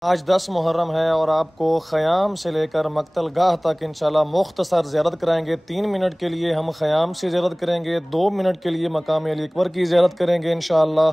آج دس محرم ہے اور آپ کو خیام سے لے کر مقتل گاہ تک انشاءاللہ مختصر زیارت کرائیں گے۔ تین منٹ کے لیے ہم خیام سے زیارت کریں گے۔ دو منٹ کے لیے مقام علی اکبر کی زیارت کریں گے انشاءاللہ۔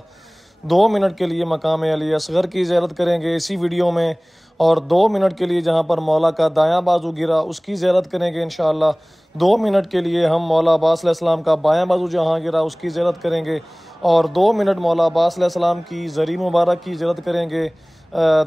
دو منٹ کے لیے مقام علی اصغر کی زیارت کریں گے اسی ویڈیو میں۔ اور دو منٹ کے لیے جہاں پر مولا کا دایاں بازو گرا، اس کی زیارت کریں گے انشاءاللہ۔ دو منٹ کے لیے ہم مولا عباس علیہ السلام کا بایاں بازو جہاں گرا، اس کی زیارت کریں گے۔ اور دو منٹ مولا عباس علیہ السلام کی زری مبارک کی زیارت کریں گے۔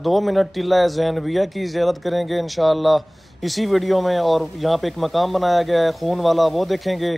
دو منٹ ٹلہ زینویہ کی زیارت کریں گے انشاءاللہ۔ اسی ویڈیو میں اور یہاں پہ ایک مقام بنایا گیا ہے، خون والا، وہ دیکھیں گے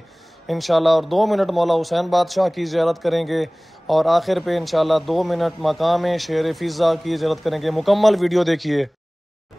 انشاءاللہ۔ اور دو منٹ مولا حسین بادشاہ کی زیارت کریں گے اور آخر پہ انشاءاللہ دو منٹ مقام شیر فضا کی زیارت کریں گے۔ مکمل ویڈیو دیکھیے۔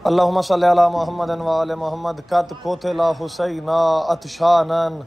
اللہم صلی علی محمد و محمد قط کوتلا حسینہ اتشانن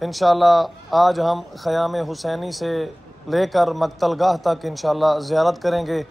انشاءاللہ آج ہم خیام حسینی سے لے کر مقتل گاہ تک انشاءاللہ زیارت کریں گے۔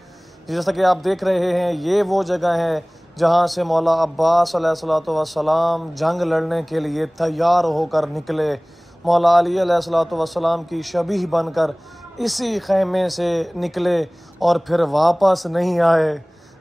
جیسا کہ آپ دیکھ رہے ہیں، یہ وہ جگہ ہے جہاں سے مولا عباس علیہ السلاۃ والسلام جنگ لڑنے کے لیے تیار ہو کر نکلے۔ مولا علی علیہ السلاۃ والسلام کی شبیہ بن کر اسی خیمے سے نکلے اور پھر واپس نہیں آئے۔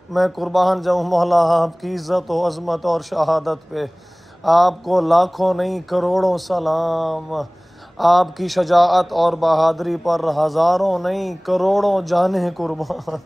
میں قربان جاؤں مولا، آپ کی عزت و عظمت اور شہادت پہ۔ آپ کو لاکھوں نہیں، کروڑوں سلام۔ آپ کی شجاعت اور بہادری پر ہزاروں نہیں، کروڑوں جانے قربان۔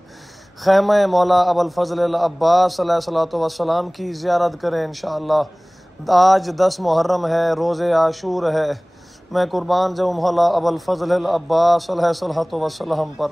خیمہ مولا ابو الفضل العباس علیہ السلام والسلام کی زیارت کریں انشاءاللہ۔ آج دس محرم ہے، روز عاشور ہے۔ میں قربان جاؤں مولا ابو الفضل العباس علیہ السلام پر۔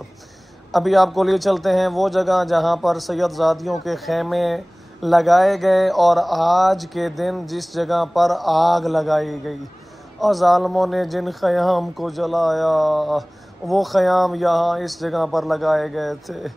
ابھی آپ کو لیے چلتے ہیں وہ جگہ جہاں پر سید زادیوں کے خیمے لگائے گئے اور آج کے دن جس جگہ پر آگ لگائی گئی۔ اور ظالموں نے جن خیام کو جلایا، وہ خیام یہاں اس جگہ پر لگائے گئے تھے۔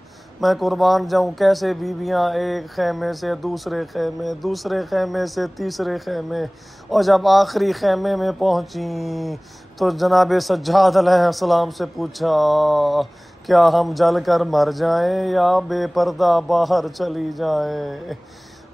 میں قربان جاؤں، کیسے بیویاں ایک خیمے سے دوسرے خیمے دوسرے خیمے سے تیسرے خیمے، اور جب آخری خیمے میں پہنچیں تو جناب سجاد علیہ السلام سے پوچھا، کیا ہم جل کر مر جائیں یا بے پردہ باہر چلی جائیں؟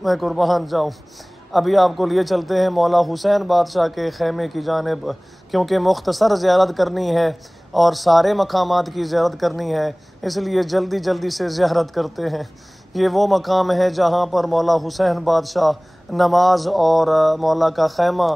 میں قربان جاؤں۔ ابھی آپ کو لیے چلتے ہیں مولا حسین بادشاہ کے خیمے کی جانب، کیونکہ مختصر زیارت کرنی ہے۔ اور سارے مقامات کی زیارت کرنی ہے، اس لیے جلدی جلدی سے زیارت کرتے ہیں۔ یہ وہ مقام ہے جہاں پر مولا حسین بادشاہ نماز اور مولا کا خیمہ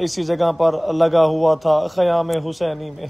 اسی جگہ پر لگا ہوا تھا خیام حسینی میں۔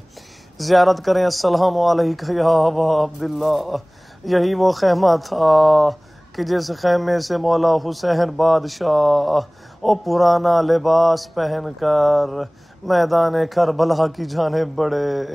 زیارت کریں، السلام علیکم یا عبداللہ۔ یہی وہ خیمہ تھا کہ جس خیمے سے مولا حسین بادشاہ او پرانا لباس پہن کر میدان کربلا کی جانب بڑھے۔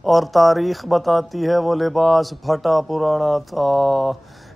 اور تاریخ بتاتی ہے وہ لباس پھٹا پرانا تھا۔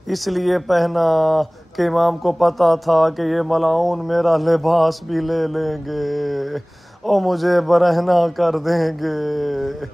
اس لیے پہنا کہ امام کو پتا تھا کہ یہ ملاؤن میرا لباس بھی لے لیں گے۔ اور مجھے برہنا کر دیں گے۔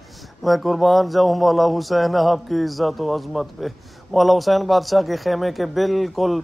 میں قربان جاؤں مولا حسین آپ کی عزت و عظمت پہ۔ مولا حسین بادشاہ کے خیمے کے بالکل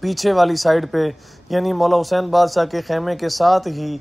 پیچھے والی سائڈ پہ یعنی مولا حسین بادشاہ کے خیمے کے ساتھ ہی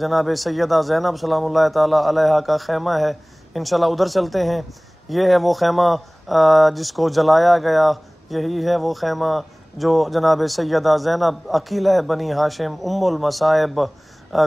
جناب سیدہ زینب سلام اللہ تعالیٰ علیہ کا خیمہ ہے۔ انشاءاللہ ادھر چلتے ہیں۔ یہ ہے وہ خیمہ جس کو جلایا گیا۔ یہی ہے وہ خیمہ جو جناب سیدہ زینب عقیلہ بنی ہاشم ام المصائب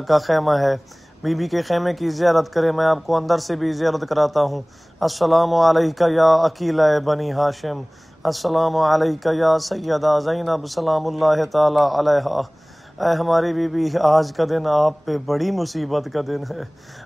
کا خیمہ ہے۔ بی بی کے خیمے کی زیارت کرے میں آپ کو اندر سے بھی زیارت کراتا ہوں۔ السلام علیکہ یا عقیلہ بنی ہاشم۔ السلام علیکہ یا سیدہ زینب، سلام اللہ تعالیٰ علیہ اے ہماری بی بی آج کا دن آپ پہ بڑی مصیبت کا دن ہے۔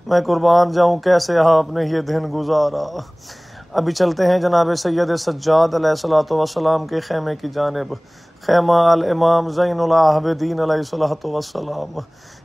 میں قربان جاؤں، کیسے آپ نے یہ دن گزارا؟ ابھی چلتے ہیں جناب سید سجاد علیہ السلاۃ وسلام کے خیمے کی جانب۔ خیمہ الامام زین العابدین علیہ السلاۃ وسلام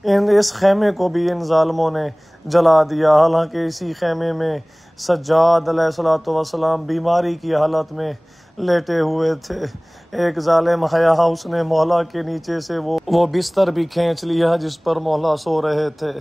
ان اس خیمے کو بھی ان ظالموں نے جلا دیا۔ حالانکہ اسی خیمے میں سجاد علیہ السلاۃ وسلام بیماری کی حالت میں لیٹے ہوئے تھے۔ ایک ظالم حیا، اس نے مولا کے نیچے سے وہ وہ بستر بھی کھینچ لیا جس پر مولا سو رہے تھے۔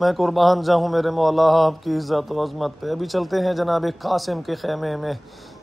میں قربان جاؤں میرے مولا، آپ کی عزت و عظمت پہ۔ ابھی چلتے ہیں جناب قاسم کے خیمے میں۔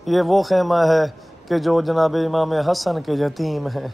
یہ وہ خیمہ ہے کہ جو جناب امام حسن کے یتیم ہیں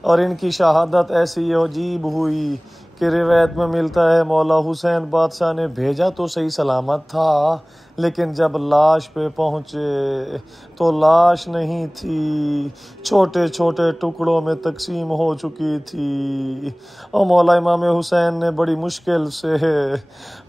اور ان کی شہادت ایسی عجیب ہوئی کہ روایت میں ملتا ہے، مولا حسین بادشاہ نے بھیجا تو صحیح سلامت تھا۔ لیکن جب لاش پہ پہنچے تو لاش نہیں تھی، چھوٹے چھوٹے ٹکڑوں میں تقسیم ہو چکی تھی۔ اور مولا امام حسین نے بڑی مشکل سے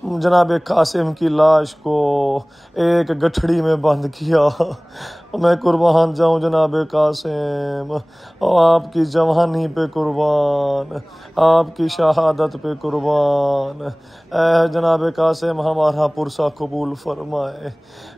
جناب قاسم کی لاش کو ایک گٹھڑی میں بند کیا۔ میں قربان جاؤں جناب قاسم، اور آپ کی جوانی پہ قربان، آپ کی شہادت پہ قربان۔ اے جناب قاسم، ہمارا پرسہ قبول فرما۔ فرمائے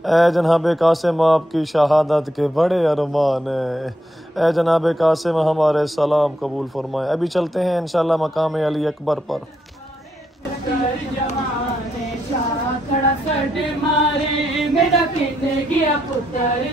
اے جناب قاسم، آپ کی شہادت کے بڑے ارمان ہیں۔ اے جناب قاسم، ہمارے سلام قبول فرمائے۔ ابھی چلتے ہیں انشاءاللہ مقام علی اکبر پر۔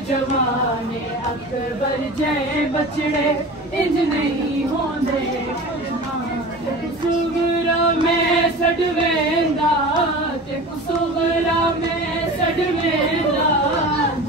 جوانے اکبر جے بچڑے، انج نہیں ہوندے۔ سغرا میں سڈ ویندا تے سغرا میں سڈ ویندا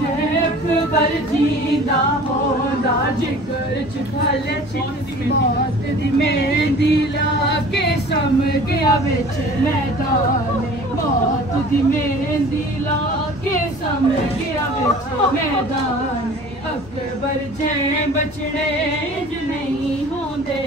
جے اکبر جیندا ہوندا جگر چ پھل چ موت دی مہندی لا کے سم گیا وچ میدان موت دی مہندی لا کے سم گیا وچ میدان اکبر جے بچڑے انج نہیں ہوندے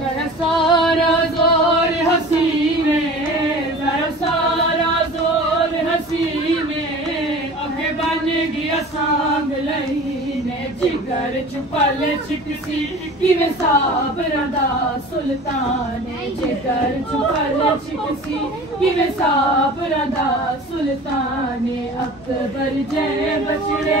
قربان سارا زور ہسی میں میرا سارا زور ہسی میں۔ اگے بن گیا سانگ لئی نے جگر چپل چکسی کیویں صابراں دا سلطان۔ جگر چپل چکسی کیویں صابراں دا سلطان۔ اکبر جے بچڑے،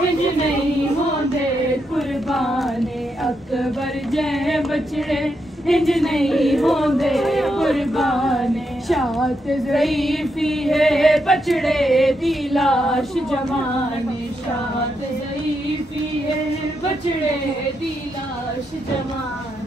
انج نہیں ہوندے قربان۔ اکبر جے بچڑے انج نہیں ہوندے، قربان شاعت ضعیفی ہے بچڑے دی لاش جوان شاعت ضعیفی ہے بچڑے دی لاش جوان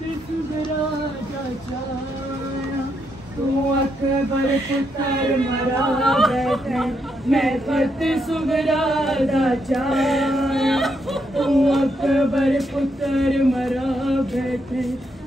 سگرا چاچا تو اکبر پتر مرا بیٹھے میں پت سگرا دا چایا۔ تو اکبر پتر مرا بیٹھے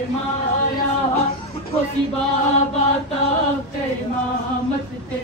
فرمایا او بابا تاک امامت تے۔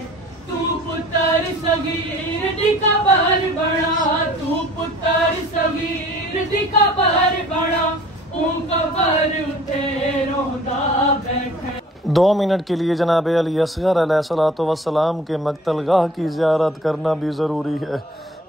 تو پتر صغیر دی قبر بڑا تو پتر صغیر دی قبر بڑا اون قبر اتے روندا بیٹھے۔ دو منٹ کے لیے جناب علی اصغر علیہ السلاۃ وسلام کے مقتل گاہ کی زیارت کرنا بھی ضروری ہے۔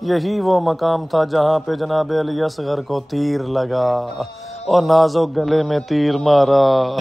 یہی وہ مقام تھا جہاں پہ جناب علی اصغر کو تیر لگا۔ اور نازک گلے میں تیر مارا۔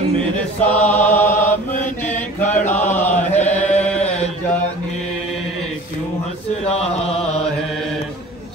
میرے سامنے کھڑا ہے جانے کیوں ہنس رہا ہے؟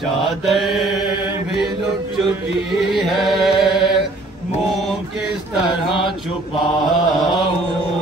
چادر بھی لٹ چکی ہے منہ کس طرح چھپاؤں؟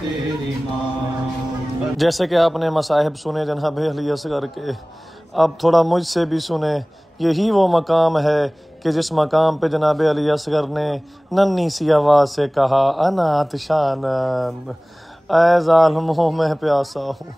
تیری ماں۔ جیسے کہ آپ نے مصاحب سنے جناب علی اصغر کے۔ اب تھوڑا مجھ سے بھی سنے یہی وہ مقام ہے کہ جس مقام پہ جناب علی اصغر نے ننی سی آواز سے کہا انات شانن اے ظالموں، میں پیاسا ہوں۔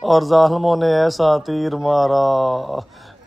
اور ظالموں نے ایسا تیر مارا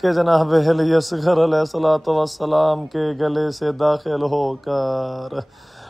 کہ جناب علی اصغر علیہ الصلوۃ والسلام کے گلے سے داخل ہو کر،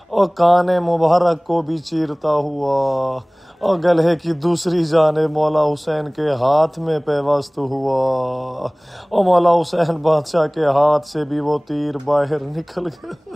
اور کان مبارک کو بھی چیرتا ہوا۔ اور گلے کی دوسری جانب مولا حسین کے ہاتھ میں پیوست ہوا۔ اور مولا حسین بادشاہ کے ہاتھ سے بھی وہ تیر باہر نکل گیا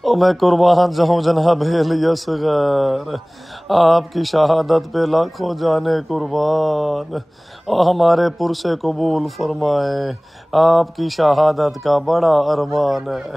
اور میں قربان جاؤں جناب علی آپ کی شہادت پہ لاکھوں جانے قربان۔ اور ہمارے پرسے قبول فرمائے آپ کی شہادت کا بڑا ارمان ہے۔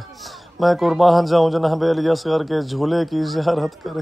میں قربان جاؤں، جناب علی اصغر کے جھولے کی زیارت کرے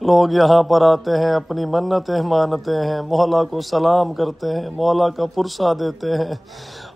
لوگ یہاں پر آتے ہیں، اپنی منتیں مانتے ہیں، مولا کو سلام کرتے ہیں، مولا کا پرسہ دیتے ہیں۔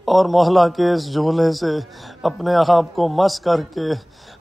اور مولا کے اس جھولے سے اپنے آپ کو مس کر کے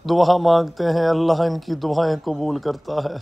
دعا مانگتے ہیں۔ اللہ ان کی دعائیں قبول کرتا ہے۔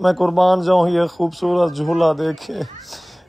میں قربان جاؤں، یہ خوبصورت جھولا دیکھے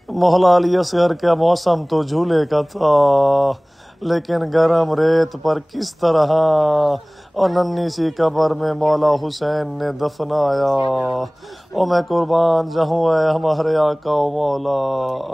مولا علی اصغر کا موسم تو جھولے کا تھا، لیکن گرم ریت پر کس طرح اور ننی سی قبر میں مولا حسین نے دفنایا۔ او میں قربان جہوں اے ہمارے آقا و مولا۔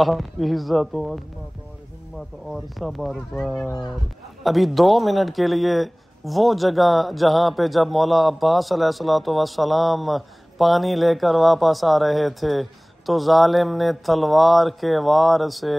آپ کی عزت و عظمت اور ہمت اور صبر پر۔ ابھی دو منٹ کے لیے وہ جگہ جہاں پہ جب مولا عباس علیہ السلاۃ وسلام پانی لے کر واپس آ رہے تھے، تو ظالم نے تلوار کے وار سے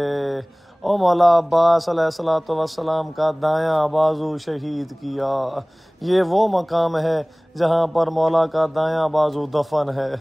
او مولا عباس علیہ السلاۃ وسلام کا دایاں بازو شہید کیا۔ یہ وہ مقام ہے جہاں پر مولا کا دایاں بازو دفن ہے۔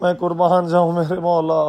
میں قربان جاؤں میرے مولا،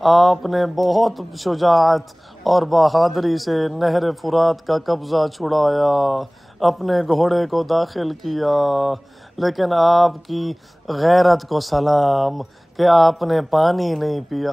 آپ نے بہت شجاعت اور بہادری سے نہر فرات کا قبضہ چھڑایا، اپنے گھوڑے کو داخل کیا، لیکن آپ کی غیرت کو سلام۔ کہ آپ نے پانی نہیں پیا۔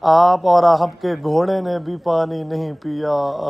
آپ اور آپ کے گھوڑے نے بھی پانی نہیں پیا۔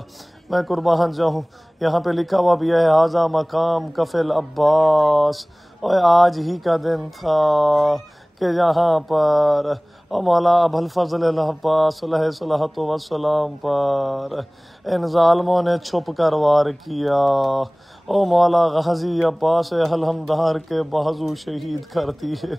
میں قربان جاؤں۔ یہاں پہ لکھا ہوا بھی ہے حاضہ مقام کفل عباس اور آج ہی کا دن تھا کہ یہاں پر۔ اور مولا اب الفضل العباس علیہ صلاحت وسلام پر۔ ان ظالموں نے چھپ کر وار کیا۔ او مولا غازی عباس الحمدار کے بازو شہید کرتی ہے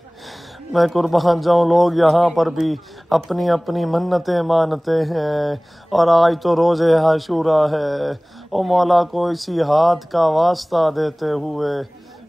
میں قربان جاؤں، لوگ یہاں پر بھی اپنی اپنی منتیں مانتے ہیں۔ اور آج تو روز عاشورہ ہے۔ او مولا کو اسی ہاتھ کا واسطہ دیتے ہوئے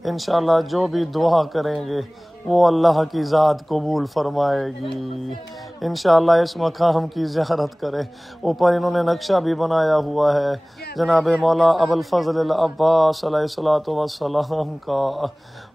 انشاءاللہ جو بھی دعا کریں گے، وہ اللہ کی ذات قبول فرمائے گی۔ انشاءاللہ اس مقام کی زیارت کرے اوپر انہوں نے نقشہ بھی بنایا ہوا ہے۔ جناب مولا ابو الفضل العباس علیہ السلاۃ وسلام کا،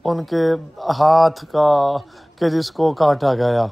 ان کے ہاتھ کا۔ کہ جس کو کاٹا گیا۔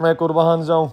میں قربان جاؤں۔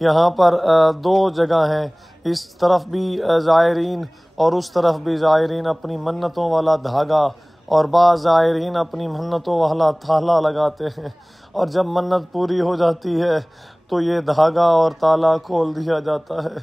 یہاں پر دو جگہ ہیں۔ اس طرف بھی زائرین اور اس طرف بھی زائرین اپنی منتوں والا دھاگا اور بعض زائرین اپنی منتوں والا تھالا لگاتے ہیں۔ اور جب منت پوری ہو جاتی ہے تو یہ دھاگا اور تالا کھول دیا جاتا ہے۔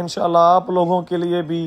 انشاءاللہ آپ لوگوں کے لیے بھی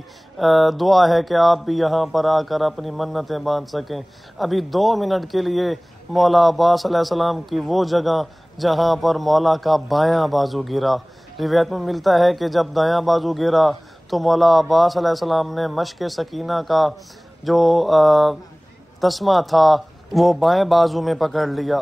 دعا ہے کہ آپ بھی یہاں پر آ کر اپنی منتیں باندھ سکیں۔ ابھی دو منٹ کے لیے مولا عباس علیہ السلام کی وہ جگہ جہاں پر مولا کا بایاں بازو گرا۔ روایت میں ملتا ہے کہ جب دایاں بازو گرا تو مولا عباس علیہ السلام نے مشق سکینہ کا جو تسمہ تھا، وہ بائیں بازو میں پکڑ لیا۔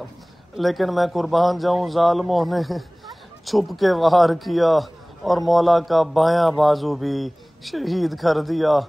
لیکن میں قربان جاؤں، ظالموں نے چھپ کے وار کیا۔ اور مولا کا بایاں بازو بھی شہید کر دیا۔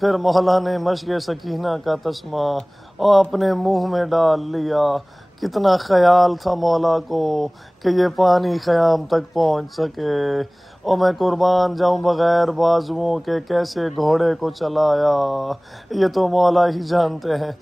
پھر مولا نے مشق سکینہ کا تسمہ اور اپنے منہ میں ڈال لیا۔ کتنا خیال تھا مولا کو کہ یہ پانی خیام تک پہنچ سکے۔ اور میں قربان جاؤں بغیر بازوؤں کے کیسے گھوڑے کو چلایا۔ یہ تو مولا ہی جانتے ہیں۔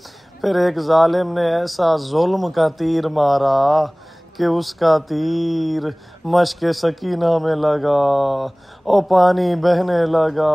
پھر ایک ظالم نے ایسا ظلم کا تیر مارا۔ کہ اس کا تیر مشق سکینہ میں لگا، او پانی بہنے لگا،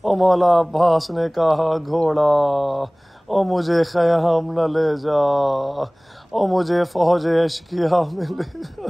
او مولا عباس نے کہا گھوڑا، او مجھے خیام نہ لے جا، او مجھے فوج اشکیا میں لے جا۔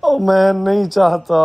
او میں نہیں چاہتا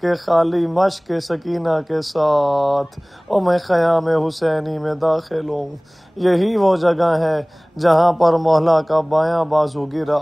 کہ خالی مشق سکینہ کے ساتھ۔ او میں خیام حسینی میں داخل ہوں۔ یہی وہ جگہ ہے جہاں پر مولا کا بایاں بازو گرا۔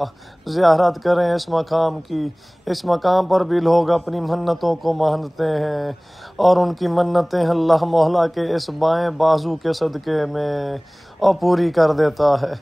زیارت کریں اس مقام کی۔ اس مقام پر بھی لوگ اپنی منتوں کو مانتے ہیں اور ان کی منتیں اللہ مولا کے اس بائیں بازو کے صدقے میں اور پوری کر دیتا ہے۔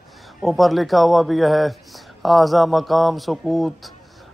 اوپر لکھا ہوا بھی ہے آزا مقام سکوت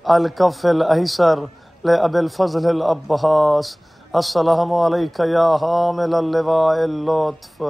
الکف الحسر لب الفضل العباس، السلام علیکہ یا حامل اللواء اللطف،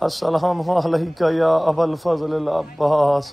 السلام علیکہ یا اب الفضل العباس۔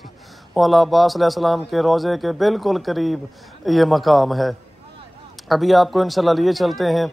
مولا عباس علیہ السلام کے روزے کے بالکل قریب یہ مقام ہے۔ ابھی آپ کو انشاءاللہ لیے چلتے ہیں۔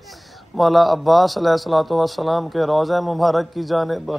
مولا عباس علیہ السلاۃ والسلام کے روزہ مبارک کی جانب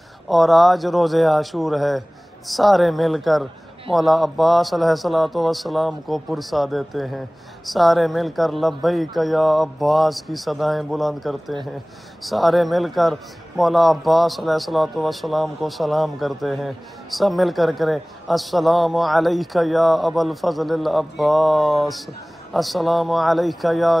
اور آج روز عاشور ہے۔ سارے مل کر مولا عباس علیہ السلاۃ والسلام کو پرسا دیتے ہیں۔ سارے مل کر لبئی کا یا عباس کی صدائیں بلند کرتے ہیں۔ سارے مل کر مولا عباس علیہ السلاۃ والسلام کو سلام کرتے ہیں۔ سب مل کر کریں، السلام علیکہ یا ابو الفضل العباس۔ السلام علیکہ یا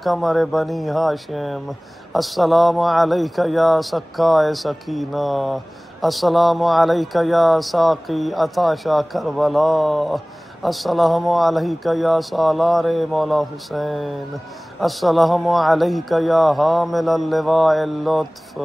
کمر بنی ہاشم۔ السلام علیکہ یا سکائے سکینہ۔ السلام علیکہ یا ساقی عطاشہ کربلا۔ السلام علیکہ یا سالار مولا حسین۔ السلام علیکہ یا حامل اللواء اللطف۔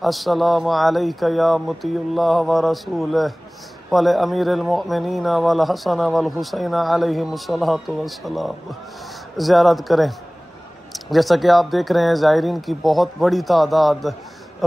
السلام علیکہ یا مطیع اللہ و رسول ول امیر المؤمنین والحسن والحسین علیہم الصلاۃ والسلام۔ زیارت کریں۔ جیسا کہ آپ دیکھ رہے ہیں، زائرین کی بہت بڑی تعداد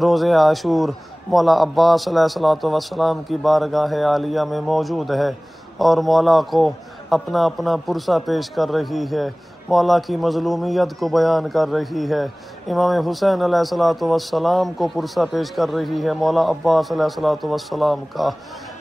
روز عاشور مولا عباس علیہ السلاۃ والسلام کی بارگاہ عالیہ میں موجود ہے اور مولا کو اپنا اپنا پرسہ پیش کر رہی ہے، مولا کی مظلومیت کو بیان کر رہی ہے۔ امام حسین علیہ السلاۃ والسلام کو پرسہ پیش کر رہی ہے، مولا عباس علیہ السلاۃ والسلام کا۔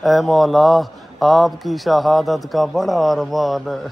اے مولا، آپ کی شہادت کا بڑا ارمان ہے۔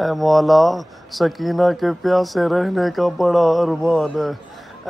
اے مولا، سکینہ کے پیاسے رہنے کا بڑا ارمان ہے۔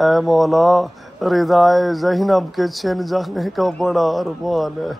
اے مولا ردائے زینب کے چھن جانے کا بڑا ارمان ہے۔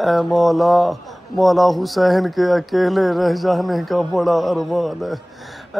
اے مولا مولا حسین کے اکیلے رہ جانے کا بڑا ارمان ہے۔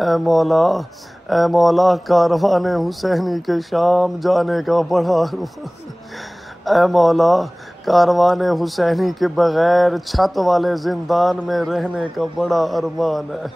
اے مولا اے مولا، کاروان حسینی کے شام جانے کا بڑا ارمان اے مولا، کاروان حسینی کے بغیر چھت والے زندان میں رہنے کا بڑا ارمان ہے۔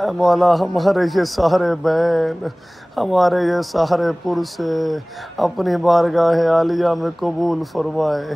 اے مولا، ہمارے یہ سارے بین ہمارے یہ سارے پرسے اپنی بارگاہ عالیہ میں قبول فرمائے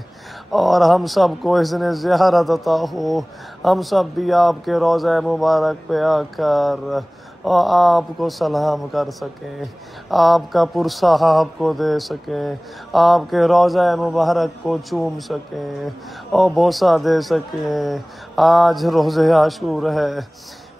اور ہم سب کو اذن زیارت عطا ہو۔ ہم سب بھی آپ کے روضہ مبارک پہ آ کر اور آپ کو سلام کر سکیں۔ آپ کا پرسہ آپ کو دے سکیں۔ آپ کے روضہ مبارک کو چوم سکیں اور بوسہ دے سکیں۔ آج روز عاشور ہے۔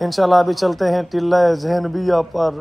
انشاءاللہ ابھی چلتے ہیں ٹلہ زینبیہ پر۔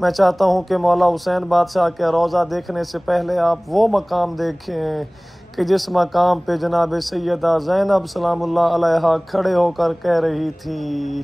میں چاہتا ہوں کہ مولا حسین بادشاہ کے روزہ دیکھنے سے پہلے آپ وہ مقام دیکھیں کہ جس مقام پہ جناب سیدہ زینب سلام اللہ علیہ کھڑے ہو کر کہہ رہی تھی،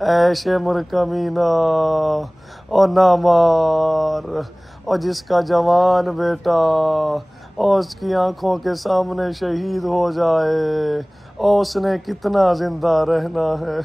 ایش مرکمینہ اور نامار اور جس کا جوان بیٹا اور اس کی آنکھوں کے سامنے شہید ہو جائے اور اس نے کتنا زندہ رہنا ہے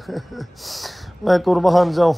میں قربان جاؤں۔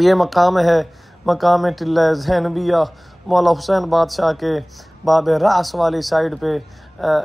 یہ مقام ہے مقام ٹلہ زینبیہ مولا حسین بادشاہ کے باب راس والی سائڈ پہ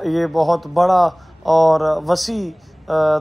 یہ بہت بڑا اور وسیع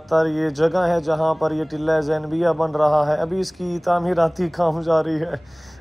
تر یہ جگہ ہے جہاں پر یہ ٹلہ زینبیہ بن رہا ہے۔ ابھی اس کی تعمیراتی کام جاری ہے۔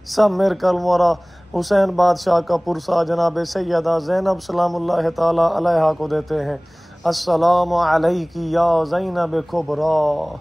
سب میر کل مورا حسین بادشاہ کا پرسہ جناب سیدہ زینب سلام اللہ تعالیٰ علیہ کو دیتے ہیں۔ السلام علیکی یا زینب کبرا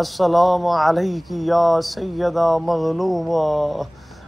السلام علیکی یا سیدہ مظلومہ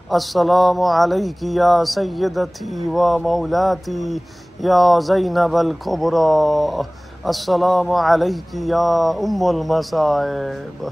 السلام علیکی یا سیدتی و مولاتی یا زینب الکبرا السلام علیکی یا ام المصائب،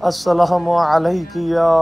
السلام علیکی یا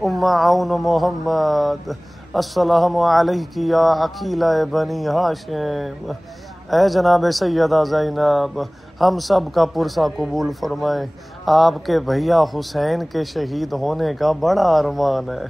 ام عون محمد، السلام علیکی یا عقیلہ بنی ہاشم اے جناب سیدہ زینب، ہم سب کا پرسہ قبول فرمائیں۔ آپ کے بھیا حسین کے شہید ہونے کا بڑا ارمان ہے۔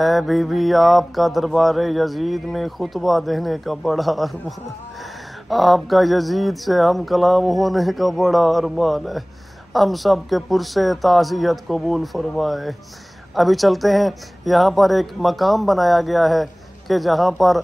اے بی بی آپ کا دربار یزید میں خطبہ دینے کا بڑا ارمان آپ کا یزید سے ہم کلام ہونے کا بڑا ارمان ہے۔ ہم سب کے پرسے تعزیت قبول فرمائیں۔ ابھی چلتے ہیں۔ یہاں پر ایک مقام بنایا گیا ہے کہ جہاں پر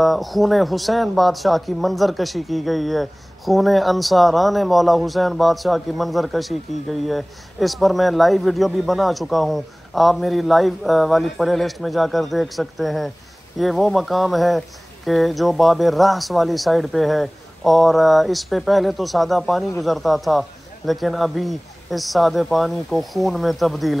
خون حسین بادشاہ کی منظر کشی کی گئی ہے۔ خون انصاران مولا حسین بادشاہ کی منظر کشی کی گئی ہے۔ اس پر میں لائیو ویڈیو بھی بنا چکا ہوں۔ آپ میری لائیو والی پلے لسٹ میں جا کر دیکھ سکتے ہیں۔ یہ وہ مقام ہے کہ جو باب راس والی سائڈ پہ ہے۔ اور اس پہ پہلے تو سادہ پانی گزرتا تھا، لیکن ابھی اس سادے پانی کو خون میں تبدیل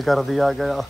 کر دیا گیا۔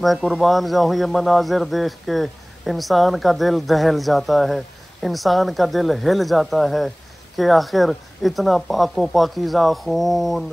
میں قربان جاؤں یہ مناظر دیکھ کے۔ انسان کا دل دہل جاتا ہے، انسان کا دل ہل جاتا ہے کہ آخر اتنا پاک و پاکیزہ خون،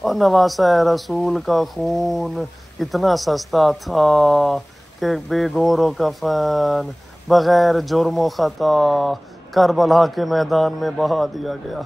اور نواسہ رسول کا خون اتنا سستا تھا کہ بے گور و کفن، بغیر جرم و خطا کربلا کے میدان میں بہا دیا گیا۔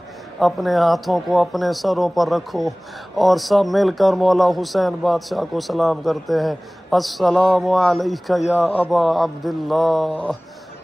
اپنے ہاتھوں کو اپنے سروں پر رکھو اور سب مل کر مولا حسین بادشاہ کو سلام کرتے ہیں۔ السلام علیکہ یا ابا عبداللہ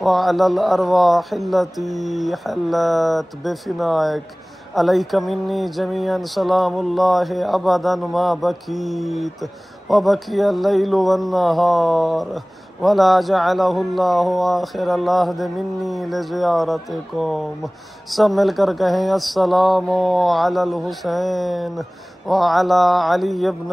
وعلى الأرواح التي حلت بفنائك عليك مني جميعا سلام الله أبدا ما بكيت وبكي الليل والنهار ولا جعله الله آخر العهد مني لزيارتكم۔ سب مل کر کہیں السلام علی الحسین وعلى علي بن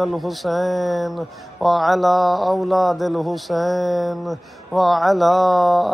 الحسين وعلى أولاد الحسين وعلى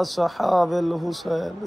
أصحاب الحسين۔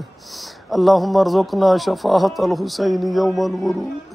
اللهم ارزقنا شفاعة الحسين يوم الورود۔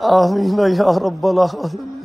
آمین یا رب العالمین۔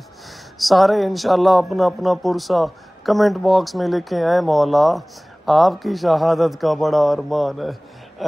سارے انشاءاللہ اپنا اپنا پرسہ کمنٹ باکس میں لکھیں، اے مولا، آپ کی شہادت کا بڑا ارمان ہے۔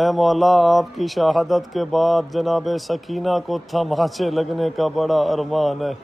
اے مولا، آپ کی شہادت کے بعد جناب سکینہ کو تھماچے لگنے کا بڑا ارمان ہے۔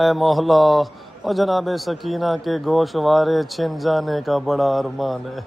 اے مولا، اور جناب سکینہ کے گوشوارے چھن جانے کا بڑا ارمان ہے۔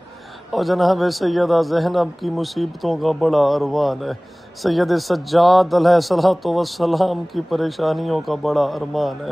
اور جناب سیدہ زینب کی مصیبتوں کا بڑا ارمان ہے۔ سید سجاد علیہ السلام کی پریشانیوں کا بڑا ارمان ہے۔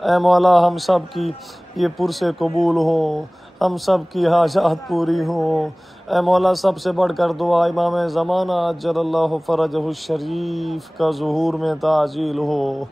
اے مولا، ہم سب کی یہ پرسے قبول ہوں، ہم سب کی حاجات پوری ہوں۔ اے مولا، سب سے بڑھ کر دعا امام زمانہ اجر اللہ فرج الشریف کا ظہور میں تعجیل ہو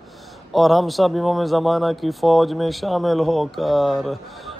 اور ہم سب امام زمانہ کی فوج میں شامل ہو کر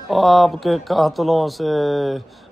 آپ کے قاتلوں سے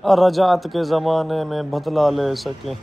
رجعت کے زمانے میں بدلہ لے سکیں۔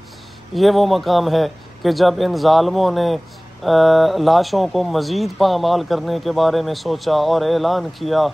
یہ وہ مقام ہے کہ جب ان ظالموں نے لاشوں کو مزید پامال کرنے کے بارے میں سوچا اور اعلان کیا،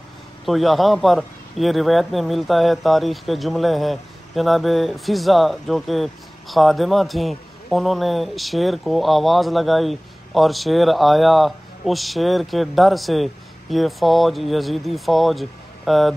تو یہاں پر یہ روایت میں ملتا ہے، تاریخ کے جملے ہیں۔ جناب فضا، جو کہ خادمہ تھیں، انہوں نے شیر کو آواز لگائی اور شیر آیا۔ اس شیر کے ڈر سے یہ فوج، یزیدی فوج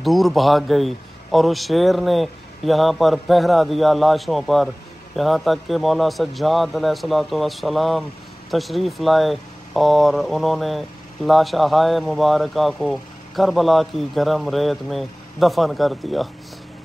دور بھاگ گئی اور اس شیر نے یہاں پر پہرا دیا لاشوں پر۔ یہاں تک کہ مولا سجاد علیہ السلاۃ والسلام تشریف لائے اور انہوں نے لاشہائے مبارکہ کو کربلا کی گرم ریت میں دفن کر دیا۔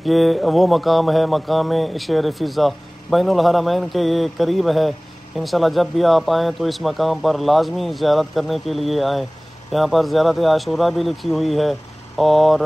یہ وہ مقام ہے، مقام شیر فضا۔ بین الحرمین کے یہ قریب ہے۔ انشاءاللہ جب بھی آپ آئیں تو اس مقام پر لازمی زیارت کرنے کے لیے آئیں۔ یہاں پر زیارت عاشورہ بھی لکھی ہوئی ہے اور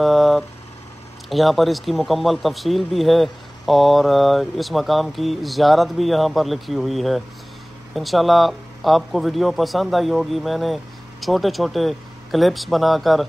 یہاں پر اس کی مکمل تفصیل بھی ہے اور اس مقام کی زیارت بھی یہاں پر لکھی ہوئی ہے۔ انشاءاللہ آپ کو ویڈیو پسند آئی ہوگی، میں نے چھوٹے چھوٹے کلپس بنا کر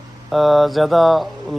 زیادہ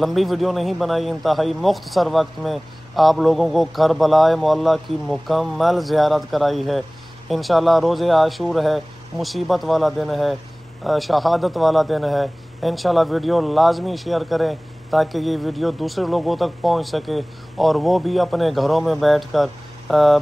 لمبی ویڈیو نہیں بنائی، انتہائی مختصر وقت میں آپ لوگوں کو کربلائے معلّہ کی مکمل زیارت کرائی ہے۔ انشاءاللہ روز عاشور ہے، مصیبت والا دن ہے شہادت والا دن ہے۔ انشاءاللہ ویڈیو لازمی شیئر کریں تاکہ یہ ویڈیو دوسرے لوگوں تک پہنچ سکے اور وہ بھی اپنے گھروں میں بیٹھ کر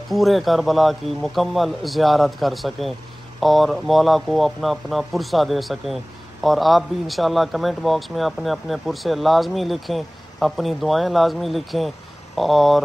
پورے کربلا کی مکمل زیارت کر سکیں۔ اور مولا کو اپنا اپنا پرسہ دے سکیں۔ اور آپ بھی انشاءاللہ کمنٹ باکس میں اپنے اپنے پرسے لازمی لکھیں، اپنی دعائیں لازمی لکھیں۔ اور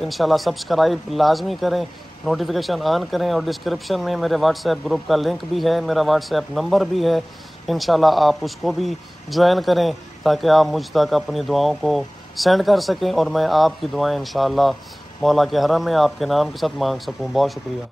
انشاءاللہ سبسکرائب لازمی کریں، نوٹیفیکیشن آن کریں۔ اور ڈسکرپشن میں میرے واٹس ایپ گروپ کا لنک بھی ہے، میرا واٹس ایپ نمبر بھی ہے۔ انشاءاللہ آپ اس کو بھی جوائن کریں تاکہ آپ مجھ تک اپنی دعاؤں کو سینڈ کر سکیں۔ اور میں آپ کی دعائیں انشاءاللہ مولا کے حرم میں آپ کے نام کے ساتھ مانگ سکوں۔ بہت شکریہ۔